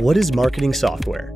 What is marketing software?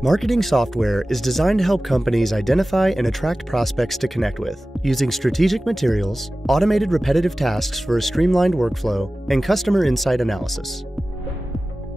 Marketing software is designed to help companies identify and attract prospects to connect with using strategic materials, automated repetitive tasks for a streamlined workflow, and customer insight analysis.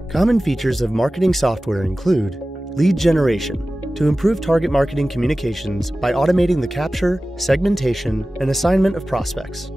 Common features of marketing software include lead generation to improve target marketing communications by automating the capture, segmentation, and assignment of prospects.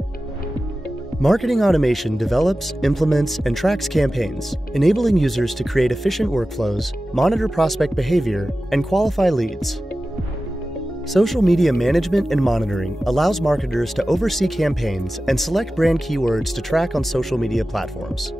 Marketing automation develops, implements, and tracks campaigns, enabling users to create efficient workflows, monitor prospect behavior, and qualify leads. Social media management and monitoring allows marketers to oversee campaigns and select brand keywords to track on social media platforms.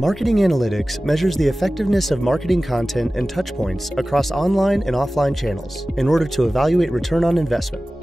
Marketing analytics measures the effectiveness of marketing content and touchpoints across online and offline channels in order to evaluate return on investment.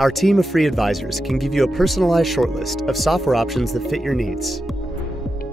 Our team of free advisors can give you a personalized shortlist of software options that fit your needs.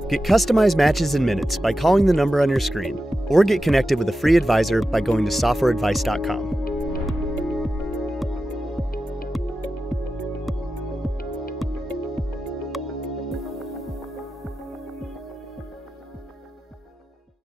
Get customized matches in minutes by calling the number on your screen, or get connected with a free advisor by going to softwareadvice.com.